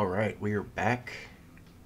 Alright, we are back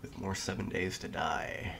with more Seven Days to Die.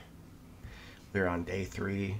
We're on day three.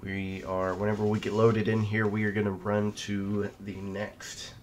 We are, whenever we get loaded in here, we are going to run to the next,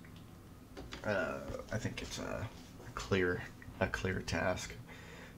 uh, I think it's a clear, a clear task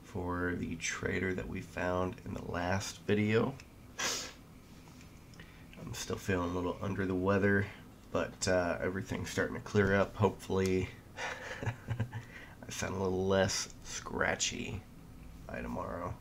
for the trader that we found in the last video. I'm still feeling a little under the weather, but uh, everything's starting to clear up. Hopefully, sound a little less scratchy by tomorrow.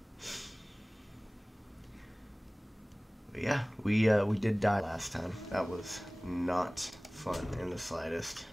But yeah, we uh, we did die last time. That was not fun in the slightest.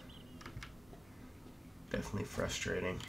Definitely frustrating.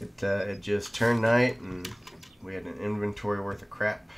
It uh, it just turned night and we had an inventory worth of crap,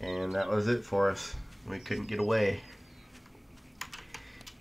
and that was it for us. We couldn't get away.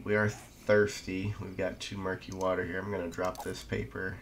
We are thirsty. We've got two murky water here. I'm gonna drop this paper.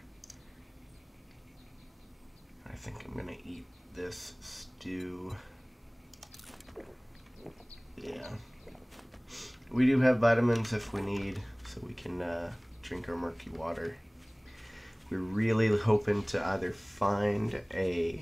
I think I'm gonna eat this stew. Yeah. We do have vitamins if we need, so we can uh, drink our murky water. We're really hoping to either find a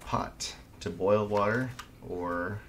pot to boil water or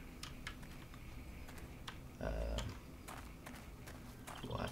uh,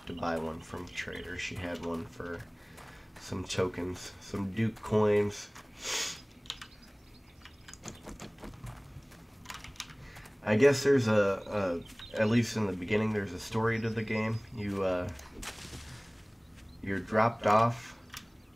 to buy one from a trader. She had one for some tokens, some Duke coins. I guess there's a, a, at least in the beginning, there's a story to the game. You, uh, you're dropped off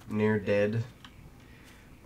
near dead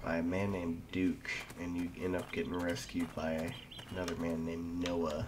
by a man named Duke, and you end up getting rescued by another man named Noah.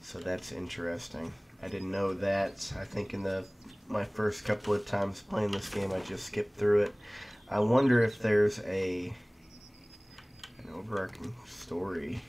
So that's interesting. I didn't know that. I think in the my first couple of times playing this game, I just skipped through it. I wonder if there's a an overarching story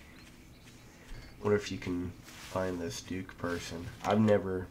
wonder if you can find this Duke person. I've never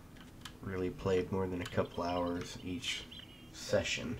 really played more than a couple hours each session.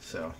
So,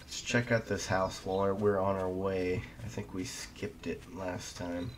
let's check out this house while we're on our way. I think we skipped it last time.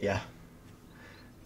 Yeah.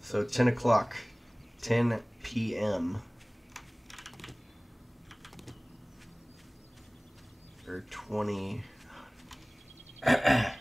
So 10 o'clock, 10 p.m. or 20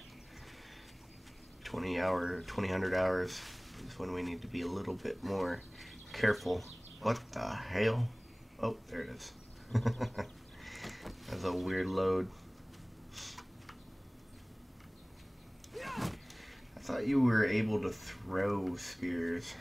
20 hour 2000 hours is when we need to be a little bit more careful. What the hell? Oh there it is. That's a weird load thought you were able to throw spears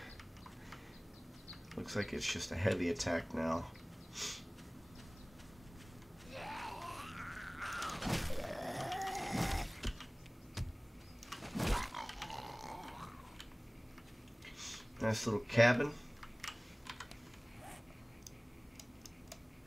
looks like it's just a heavy attack now Nice little cabin.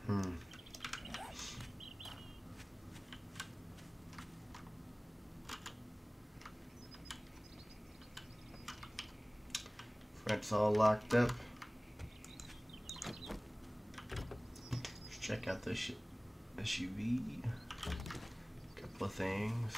Hmm. Front's all locked up. Let's check out this SUV. Couple of things.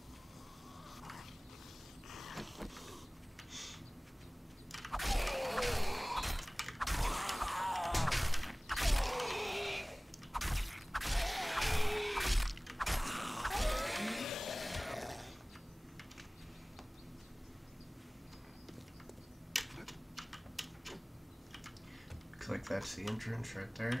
The entrance right there.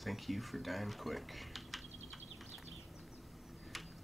Thank you for dying quick.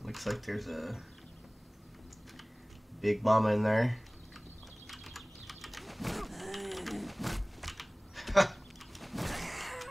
Looks like there's a big mama in there.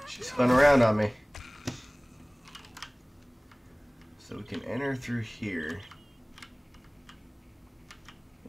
she spun around on me. So we can enter through here.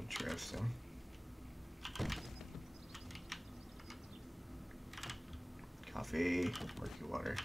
Interesting. Coffee, murky water.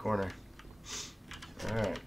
corner. Alright.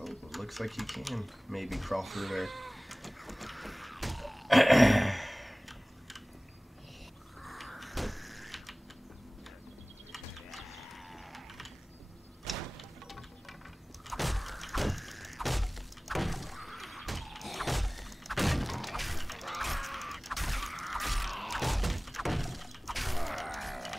Oh, it looks like you can crawl through there.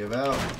give out.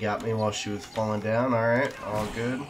Got me while she was falling down. Alright, all good.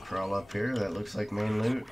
crawl up here. That looks like main loot.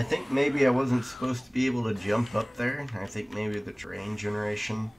I think maybe I wasn't supposed to be able to jump up there. I think maybe the terrain generation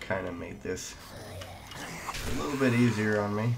kind of made this a little bit easier on me.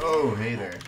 Oh, hey there.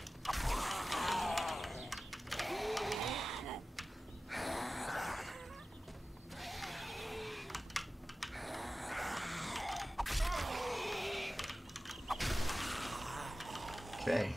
Okay.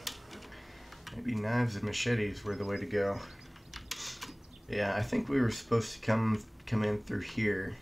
Maybe knives and machetes were the way to go. Yeah, I think we were supposed to come come in through here.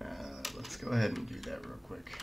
Uh, let's go ahead and do that real quick.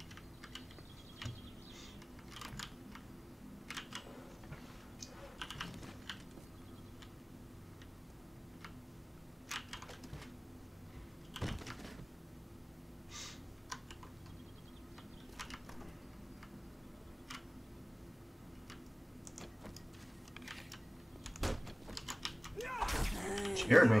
Scared me.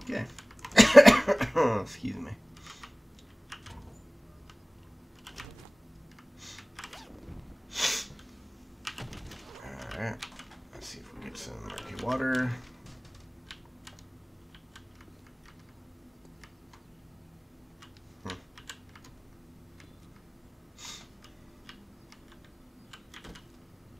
Okay. Excuse me. Alright. Let's see if we get some murky water.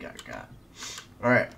got got. All right.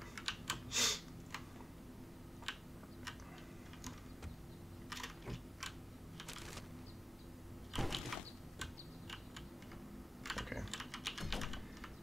Okay.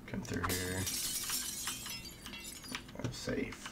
Come through here. I'm safe.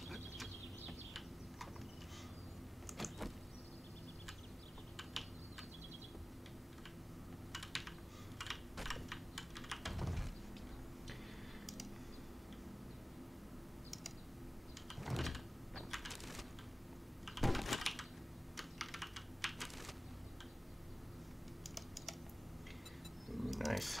Nice.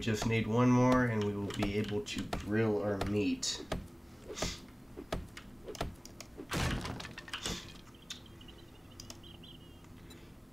We just need one more and we will be able to grill our meat.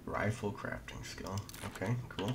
Rifle crafting skill. Okay, cool.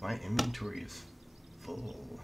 My inventory is full.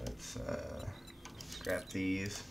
Let's uh, scrap these.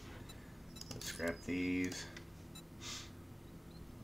Let's scrap these.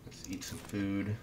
Let's eat some food.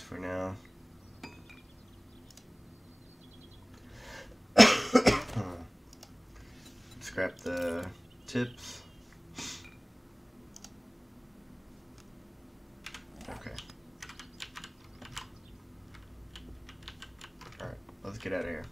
For now. scrap the tips. Okay. Alright, let's get out of here.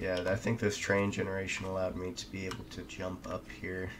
Yeah, I think this terrain generation allowed me to be able to jump up here.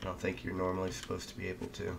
I don't think you're normally supposed to be able to.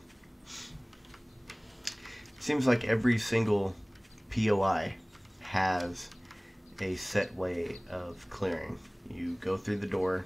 Seems like every single POI has a set way of clearing. You go through the door,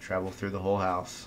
travel through the whole house,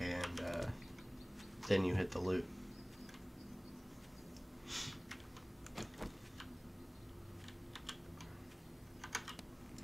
and uh, then you hit the loot.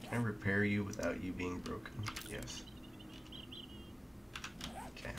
Can I repair you without you being broken? Yes. Okay.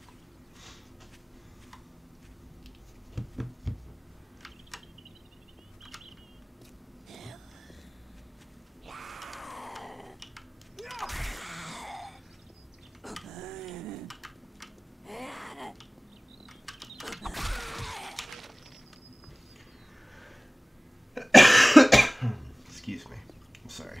Excuse me. I'm sorry.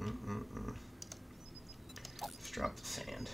Mm-mm-mm. Let's drop the sand.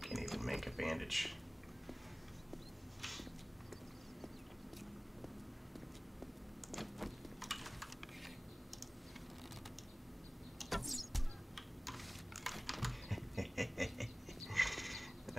Can't even make a bandage.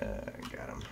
uh, got him.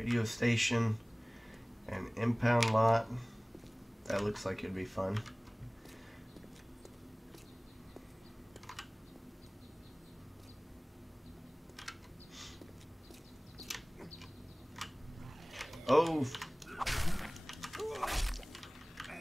Radio station, an impound lot. That looks like it'd be fun. Oh,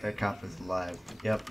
that cop is alive. Yep.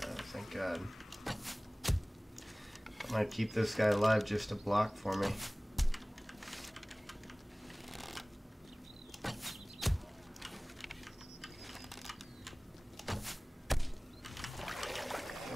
Oh, thank God. I might keep this guy alive just a block for me.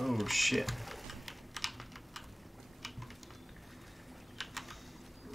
Oh shit.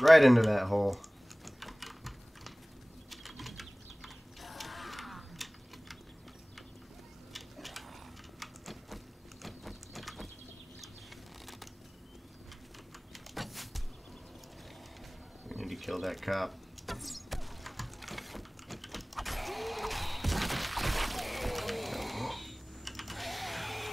Right into that hole. We need to kill that cop.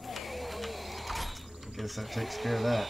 I guess that takes care of that.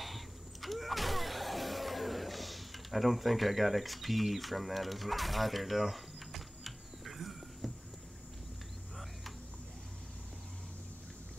I don't think I got XP from that either, though.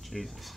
Jesus.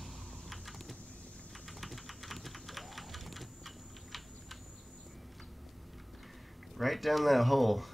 Right down that hole.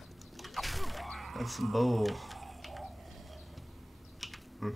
That's some bull. Hmm.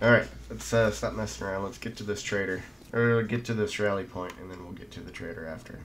Alright, let's uh, stop messing around. Let's get to this trader. Or get to this rally point, and then we'll get to the trader after.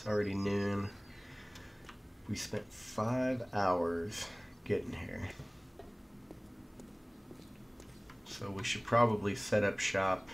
It's already noon. We spent five hours getting here. So we should probably set up shop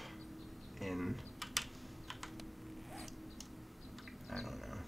in I don't know.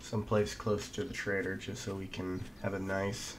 Someplace close to the trader just so we can have a nice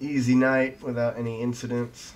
easy night without any incidents.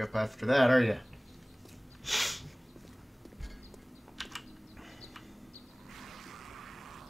Up after that, are you?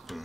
Hmm.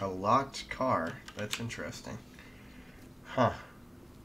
A locked car. That's interesting. Huh.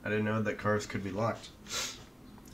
I didn't know that cars could be locked.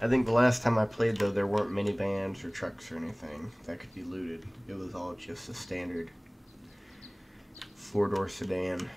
I think the last time I played, though, there weren't minivans or trucks or anything that could be looted. It was all just a standard four-door sedan.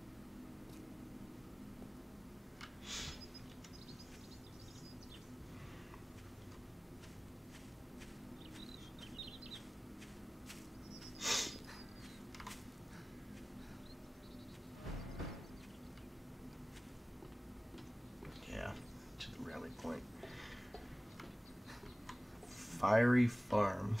Fiery Farms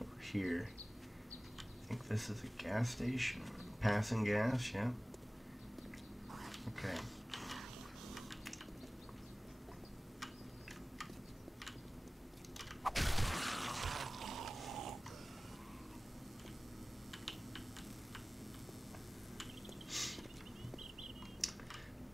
over here. I think this is a gas station. Passing gas, yeah. Okay.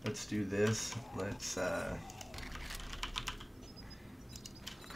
Let's do this. Let's uh,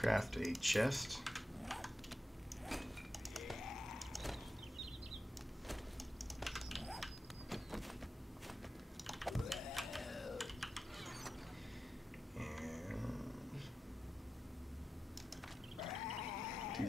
craft a chest.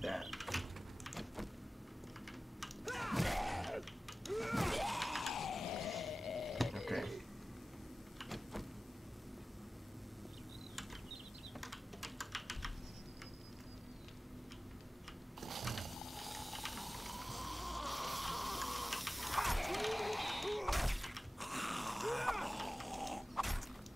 That.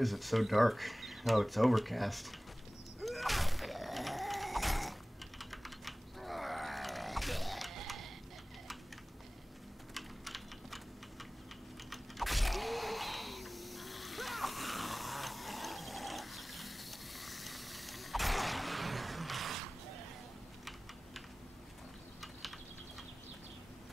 Why is it so dark? Oh, it's overcast.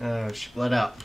oh, split up.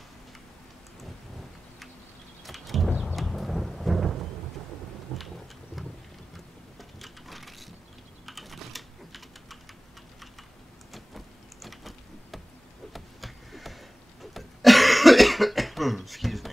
Excuse me.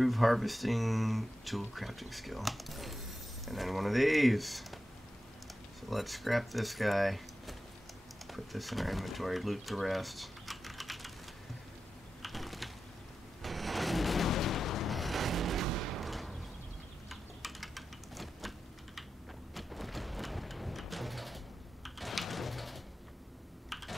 Improve harvesting tool crafting skill. And then one of these. So let's scrap this guy. Put this in our inventory, loot the rest.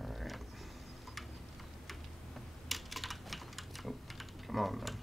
Alright. Oh, come on then.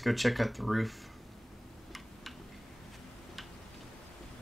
Let's go check out the roof.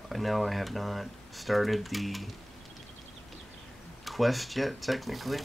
I know I have not started the quest yet, technically.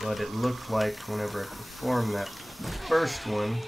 But it looked like whenever I performed that first one.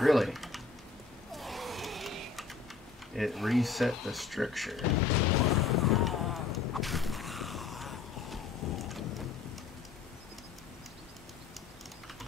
Really? It reset the structure.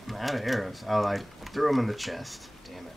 I'm out I threw him in the chest. Damn it.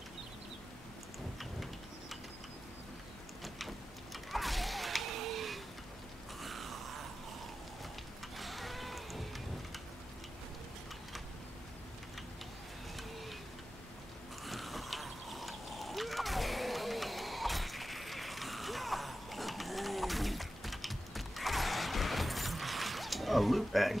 Oh, loot bag.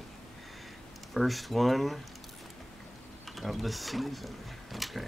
First one of the season. Okay.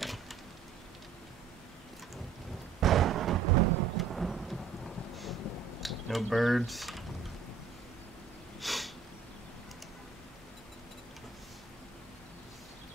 No birds.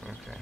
Okay.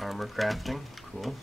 Armor crafting, cool.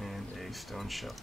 And a stone shovel.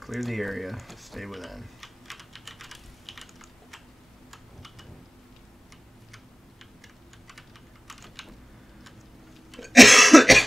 Clear the area, stay within.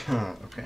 okay.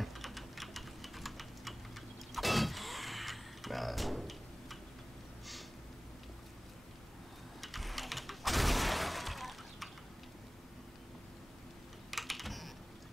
Uh,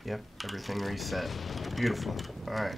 yep, reset. Beautiful. Alright.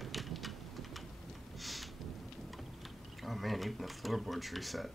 Oh man, even the floorboards reset.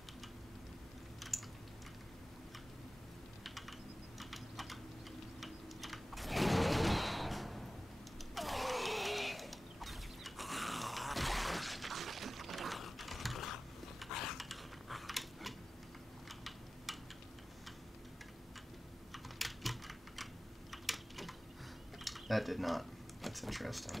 That did not. That's interesting.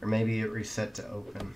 Or maybe it reset to open.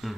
Hmm.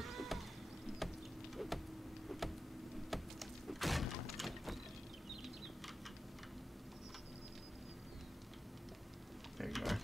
There you are.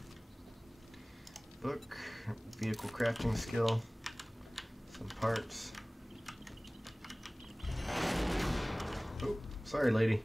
Book, vehicle crafting skill, some parts. Oh, sorry, lady.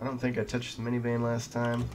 I don't think I touched the minivan last time.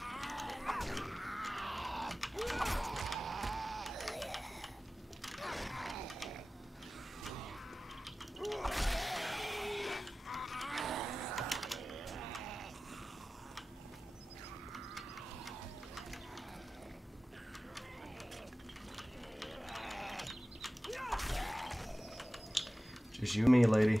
Just you and me, lady.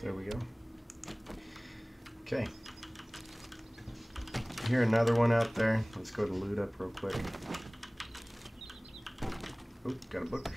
There we go. Okay. Hear another one out there. Let's go to loot up real quick. Oh, got a book.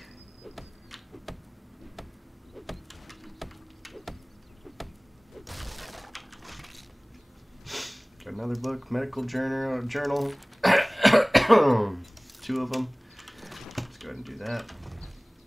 Book, medical journal. Journal. Two of them. Let's go ahead and do that.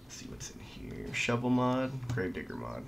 Let's see what's in here. Shovel mod, Gravedigger mod.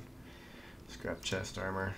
Scrap chest armor.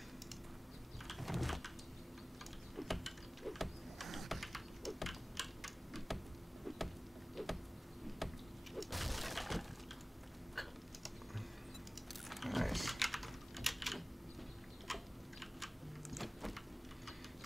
Nice.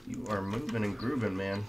You are moving and grooving, man.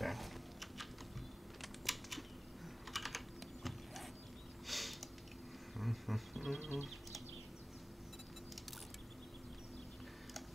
Okay.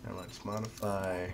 Now modify,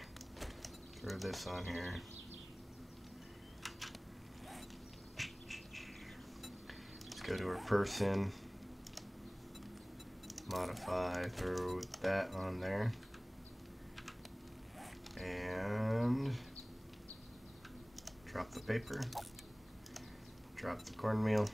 throw this on here. Let's go to our person, modify, throw that on there. And drop the paper, drop the cornmeal,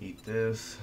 eat this.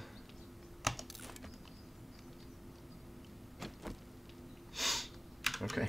Okay,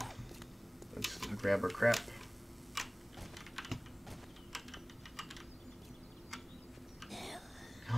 let's grab our crap.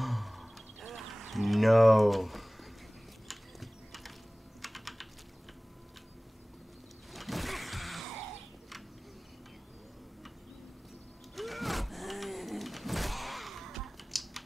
no.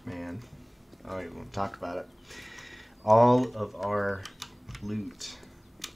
Man, I don't even want to talk about it. All of our loot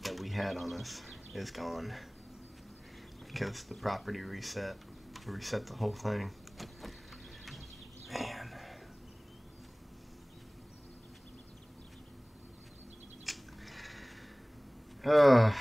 that we had on us is gone because the property reset reset the whole thing man uh,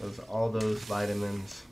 those all those vitamins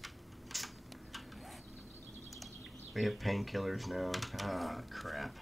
we have painkillers now. Ah, crap.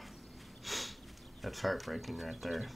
That's heartbreaking right there.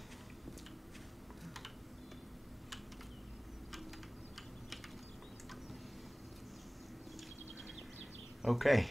Okay.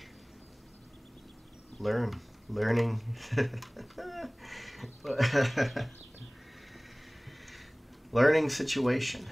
Learn. Learning. Learning situation.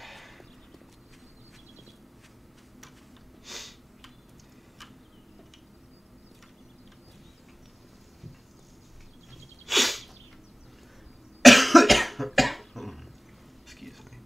Excuse me.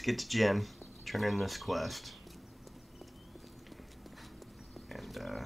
Let's get to Jen. Turn in this quest. And, uh...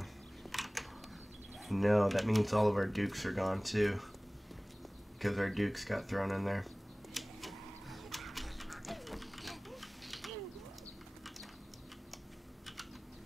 No, that means all of our dukes are gone too. Because our dukes got thrown in there.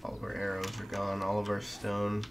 All of our arrows are gone. All of our stone.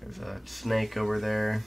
There's a snake over there.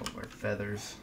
All of our feathers.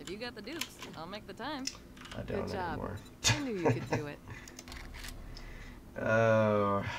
If you got the dukes, I'll make the time. I don't Good job. anymore. I knew you could do it. Oh.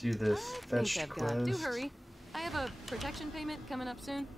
do this I fetch think I've quest. got. Do hurry. I have a protection payment coming up soon.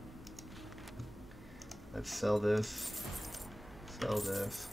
Let's sell this. Sell this.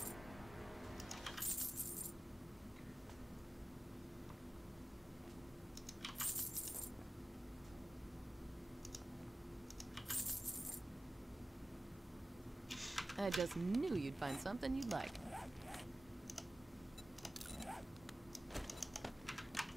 I just knew you'd find something you'd like.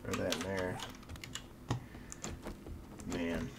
Throw that in there. Man.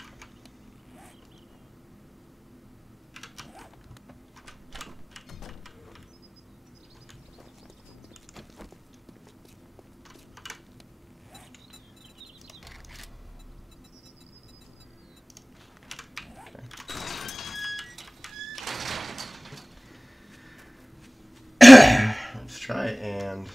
Let's try and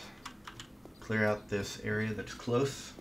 clear out this area that's close.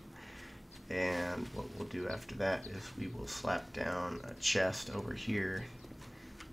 And what we'll do after that is we will slap down a chest over here.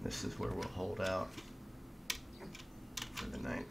This is where we'll hold out for the night.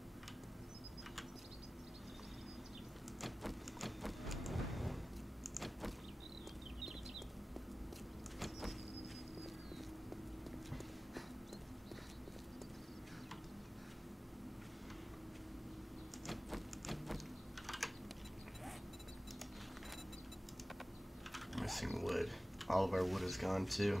Missing wood. All of our wood is gone too.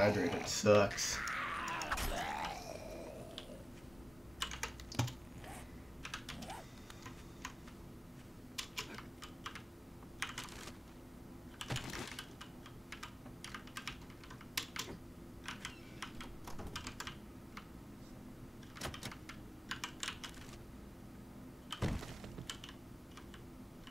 Dehydrated sucks.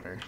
Water.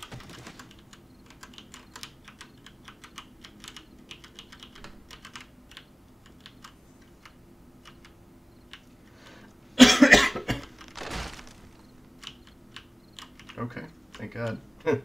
okay, thank God.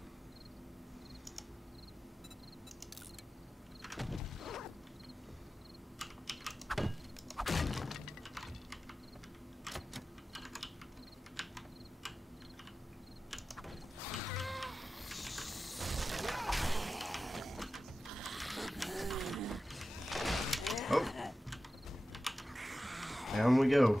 go.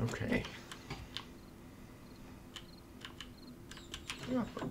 Okay.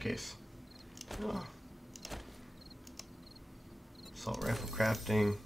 Oh. Oh. Assault rifle crafting,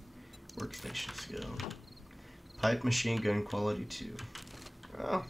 workstation skill. Pipe machine gun quality 2. Oh.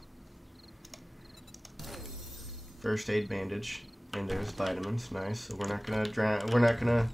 First aid bandage. And there's vitamins. Nice. So we're not gonna drown we're not gonna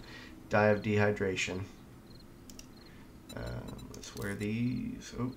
die of dehydration. Um, let's wear these. Oh.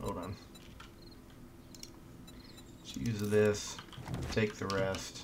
Hold on. Let's use this. Take the rest.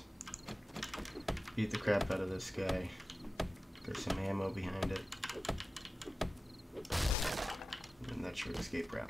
Beat the crap out of this guy. There's some ammo behind it. And that's your escape route.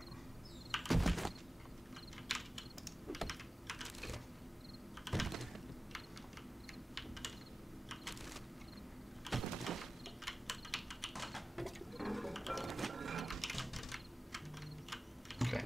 Okay.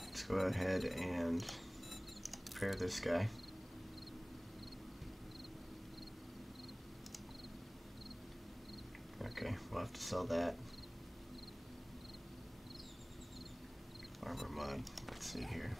Let's go ahead and prepare this guy. Okay, we'll have to sell that. Armor mod. Let's see here.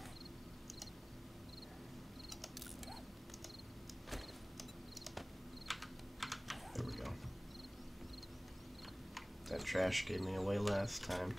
There we go. That trash gave me away last time.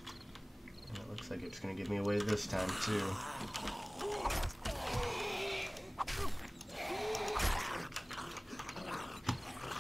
Looks like it's going to give me away this time too.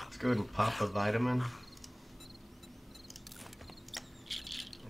Let's go ahead and pop a vitamin.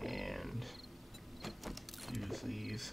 And use these.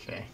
Okay.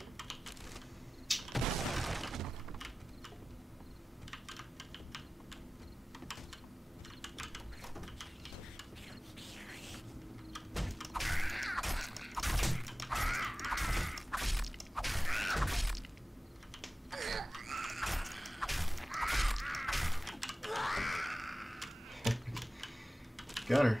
Got her.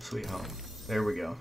Sweet home. There we go.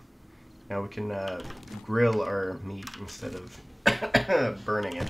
Now we can uh, grill our meat instead of burning it.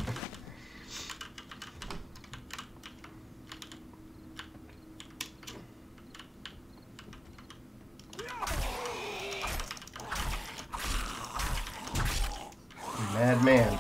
Madman.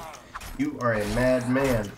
You are a mad man.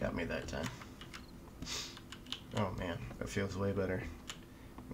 Got me that time. Oh man, that feels way better.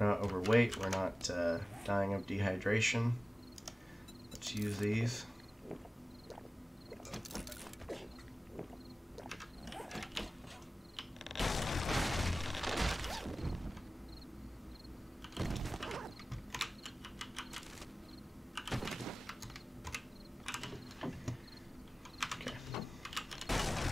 We're overweight, we're not uh, dying of dehydration. Let's use these.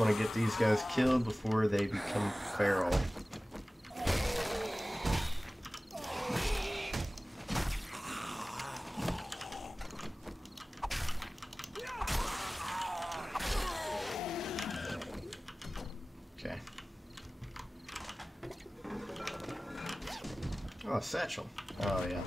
want to get these guys killed before they become feral. Okay. Oh, a satchel. Oh, yeah.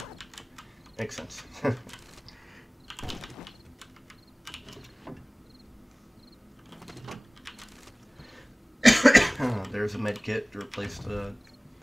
Makes sense. There's a med kit to replace the,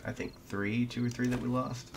I think, three, two or three that we lost.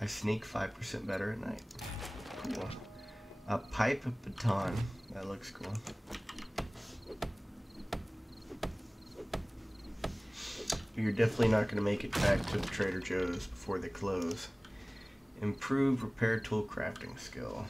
I sneak 5% better at night. Cool. A pipe baton. That looks cool. You're definitely not going to make it back to Trader Joel's before they close. Improve repair tool crafting skill.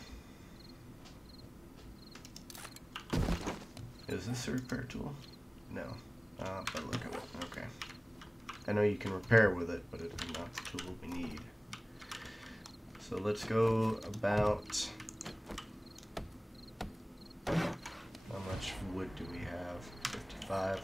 Is this a repair tool? No. Uh, but look at it. Okay. I know you can repair with it, but it's not the tool we need. So let's go about... How much wood do we have? 55.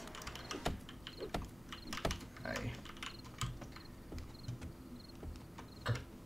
Aye.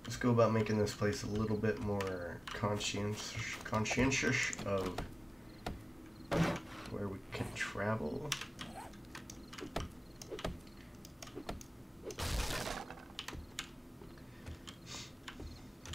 Let's go about making this place a little bit more conscientious, conscientious of where we can travel.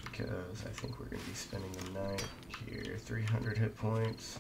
Because I think we're going to be spending the night here. 300 hit points.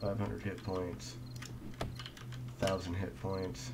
Five hundred hit points, thousand hit points.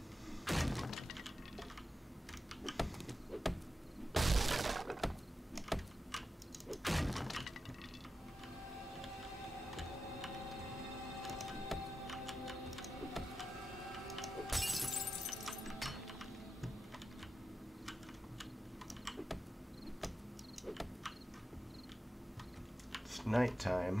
Nighttime.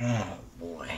Oh boy.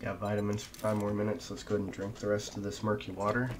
Got vitamins for five more minutes. Let's go ahead and drink the rest of this murky water.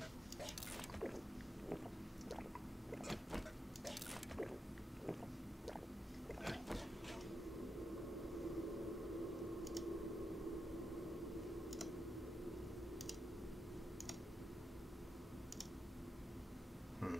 Hmm.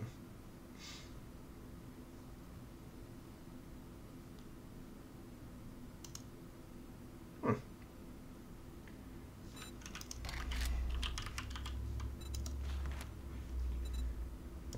Hmm.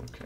Okay.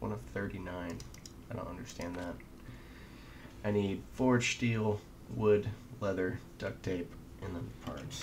One of 39. I don't understand that. I need forged steel, wood, leather, duct tape, and then parts.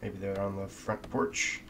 Maybe they're on the front porch.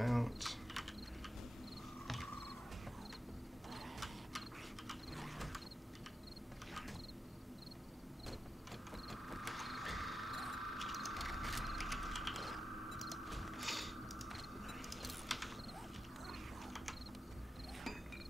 out.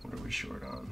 What are we short on?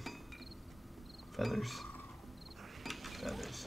Feathers? Feathers.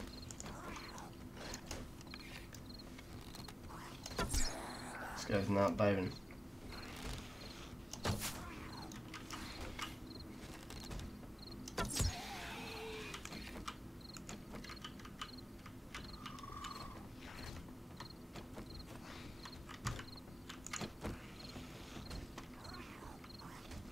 This guy's not biting.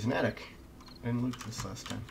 There's an attic. I didn't loot this last time.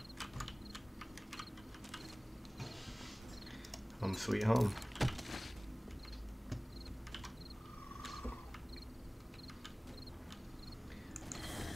Home sweet home.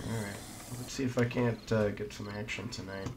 Alright, let's see if I can't uh, get some action tonight.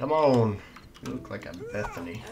Come on. You look like a Bethany.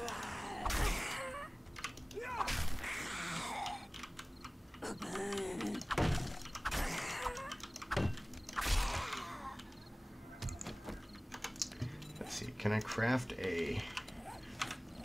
Let's see, can I craft a...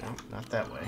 No, not that way.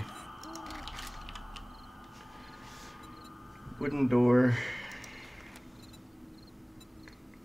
Wooden door.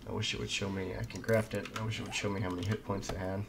I wish it would show me, I can craft it, I wish it would show me how many hit points it had.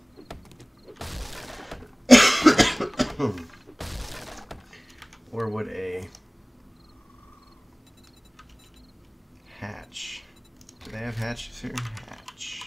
or would a hatch? Do they have hatches here? Hatch.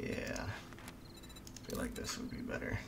Yeah. I feel like this would be better.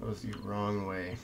That was the wrong way.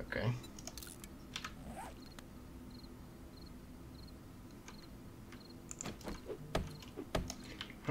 Okay.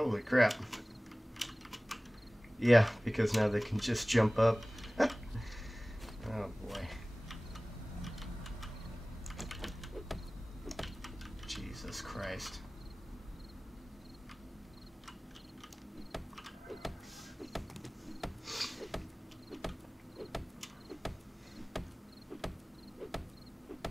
Holy crap. Yeah, because now they can just jump up.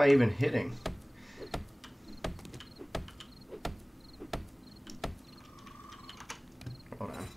I even hitting? Hold on.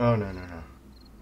Oh, no, no, no.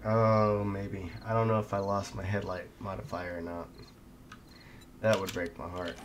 Oh, maybe. I don't know if I lost my headlight modifier or not. That would break my heart.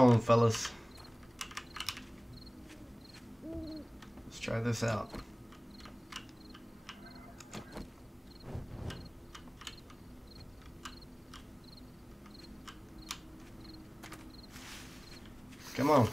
On, fellas. Let's try this out. Come on.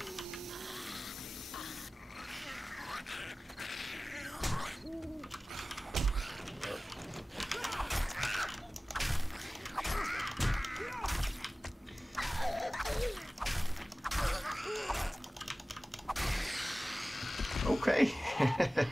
Okay,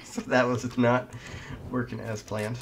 so that was not working as planned.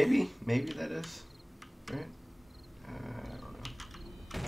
Maybe, maybe that is, right? Uh, I don't know.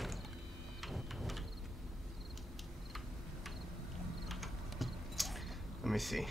Let me see.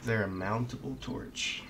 Is there a mountable torch?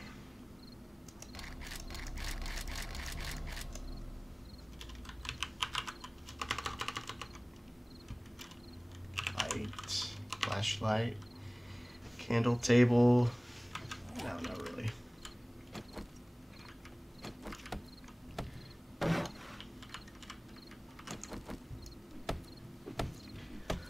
Light, flashlight, table.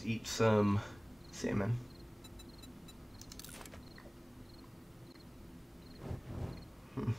let's eat some salmon. Hmm.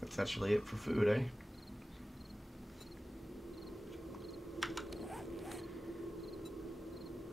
That's actually it for food, eh?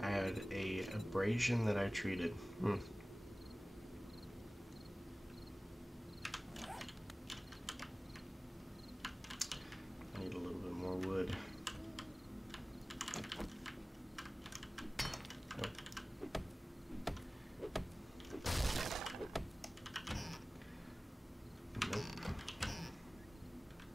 I had a abrasion that I treated. Hmm.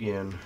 Again.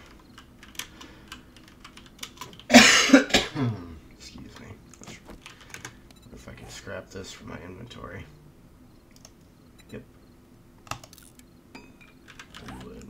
Excuse me. If I can scrap this from my inventory. Yep. Wood.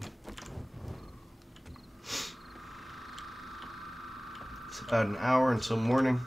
It's about an hour until morning.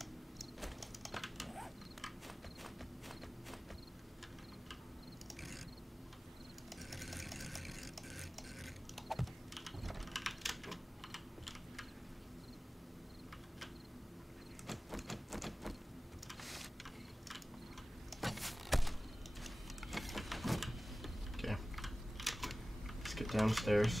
Let's get downstairs.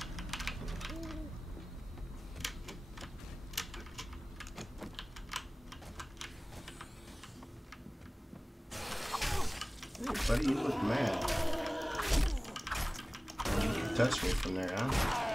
Hey, buddy, you look mad. You touch me from there, huh?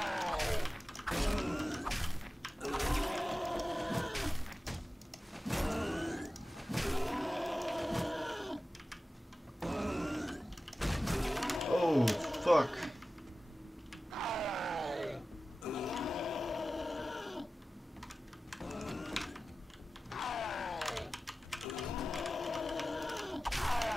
Oh, fuck.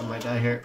I might die here.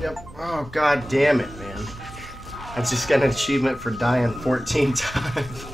Yep. Oh, god damn it, man. I just got an achievement for dying 14 times.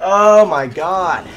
oh my god.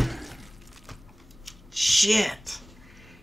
Shit.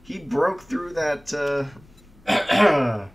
He broke through that, uh...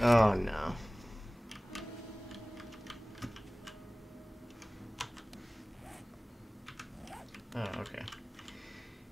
oh no. Oh, okay.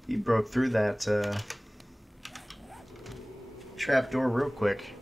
He broke through that, uh... Trapdoor real quick.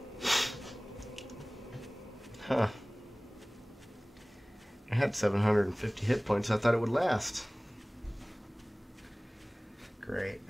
Huh. I 750 hit points. I thought it would last. Great.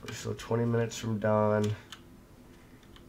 We're still 20 minutes from dawn.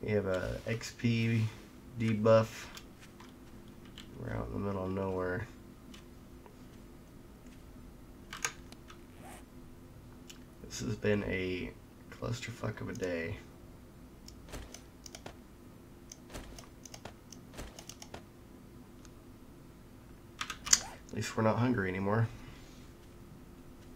We have a XP debuff. We're out in the middle of nowhere. This has been a clusterfuck of a day. At least we're not hungry anymore.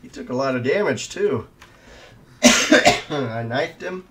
He took a lot of damage too. I knifed him.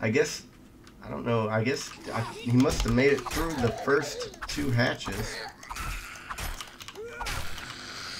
I guess, I don't know, I guess I, he must have made it through the first two hatches.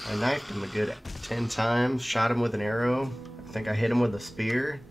I knifed him a good 10 times, shot him with an arrow. I think I hit him with a spear.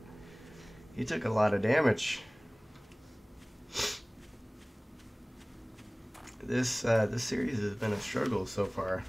He took a lot of damage. This uh, this series has been a struggle so far.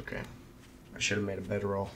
Okay, I should have made a better roll.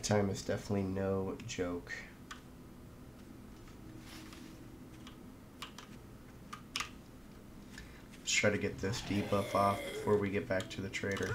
Nighttime is definitely no joke. Let's try to get this debuff off before we get back to the trader.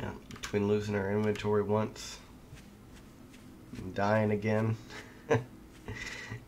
Yeah, between losing our inventory once and dying again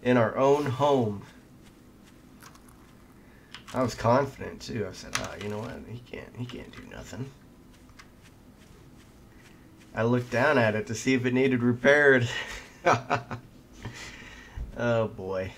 in our own home. I was confident too. I said, "Ah, you know what? He can't. He can't do nothing." I looked down at it to see if it needed repaired. oh boy.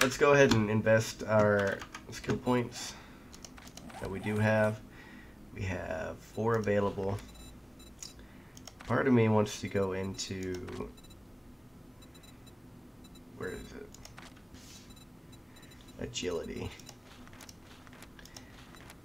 Let's go ahead and invest our skill points that we do have. We have four available. Part of me wants to go into where is it? Agility.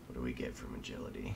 What do we get from agility?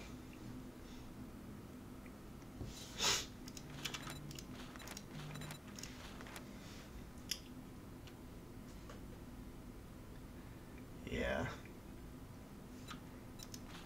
Yeah.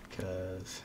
Because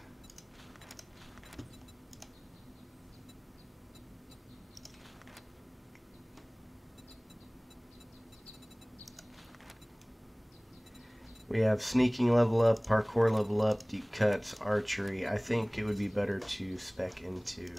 We have sneaking level up, parkour level up, deep cuts, archery. I think it would be better to spec into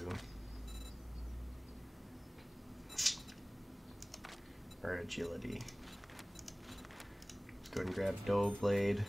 our agility. Let's go ahead and grab Doe Blade.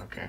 Okay.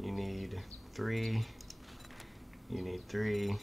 You need three. You need three.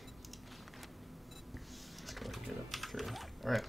Let's go ahead and get up to three. All right.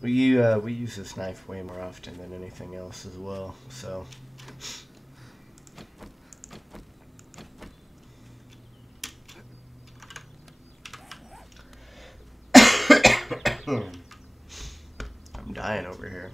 We uh, we use this knife way more often than anything else as well. So. I'm dying over here.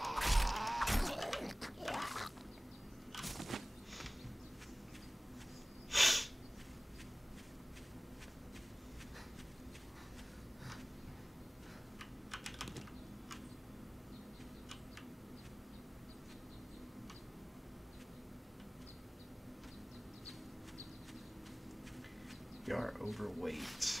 You are overweight.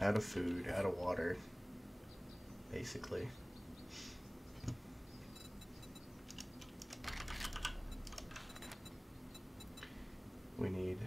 Out of food, out of water. Basically. We need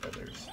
feathers.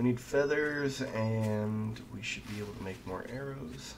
We need feathers, and we should be able to make more arrows.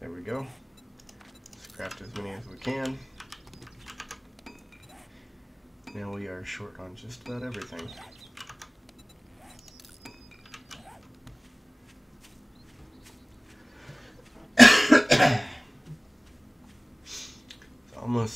There we go. Let's craft as many as we can. Now we are short on just about everything.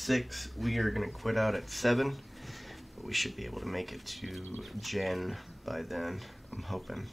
Six. We are going to quit out at seven. But we should be able to make it to Jen by then, I'm hoping.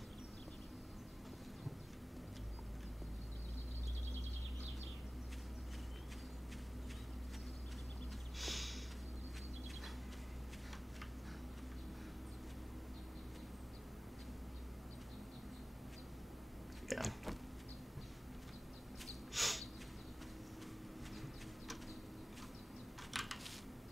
Yeah.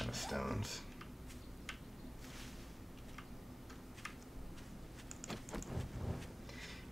Out of stones.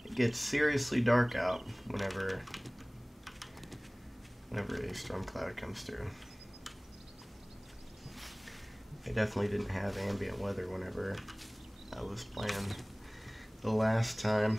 It gets seriously dark out whenever whenever a storm cloud comes through. I definitely didn't have ambient weather whenever I was playing the last time.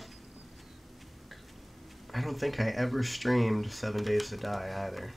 I don't think I ever streamed Seven Days to Die either.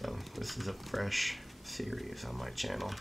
So this is a fresh series on my channel.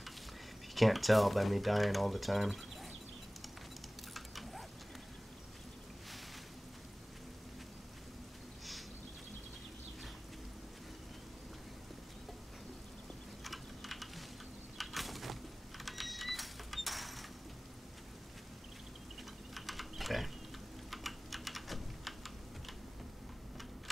If you can't tell by me dying all the time. Okay.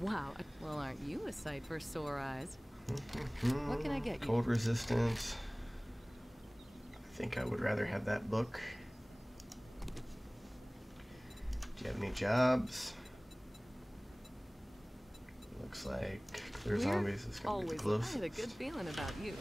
Wow. Well, aren't for sore eyes? Mm-hmm. What can I get you? Cold resistance. I think I would rather have that book. Do you have any jobs? Looks like clear We're zombies is gonna be the closest. had a good feeling about you.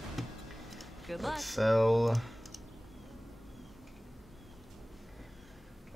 Good luck. Let's sell.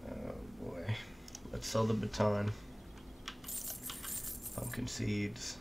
Oh boy. Let's sell the baton. Pumpkin seeds.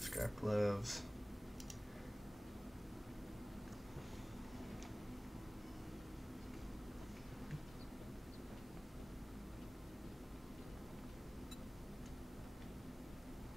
Scrap gloves.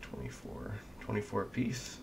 Twenty-four. 24 piece.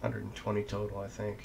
120 total, I think.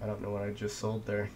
I don't know what I just sold there.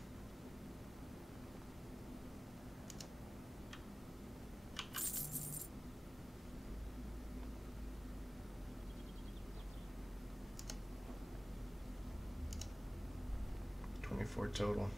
Twenty-four total.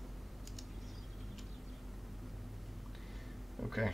Okay.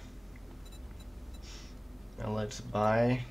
Now let's buy.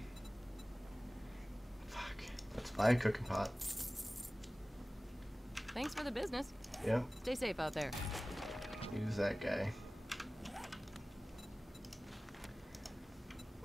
Fuck. Let's buy a cooking pot. Thanks for the business. Yep. Stay safe out there. Use that guy.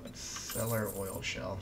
Let's sell our oil shale.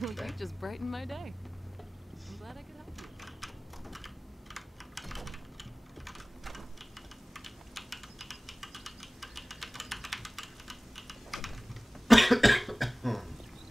you Okay. Just brightened my day. I'm glad I could help you.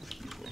Excuse me.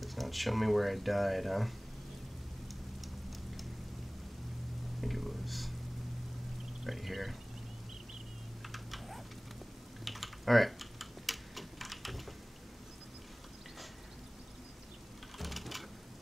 Does not show me where I died, huh? I think it was right here. Alright.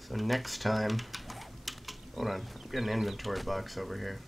So next time, hold on, I've got an inventory box over here.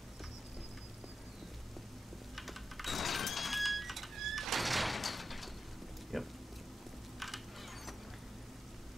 Yep.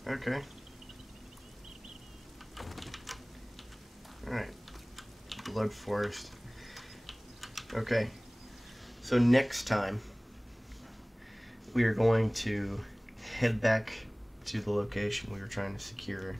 Okay. Alright. Blood Forest. Okay. So next time, we are going to head back to the location we were trying to secure.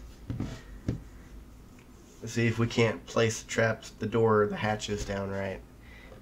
See if we can't place the traps, the door, the hatches down right,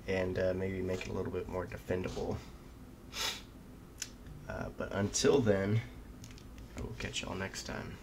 and uh, maybe make it a little bit more defendable. Uh, but until then, I will catch y'all next time.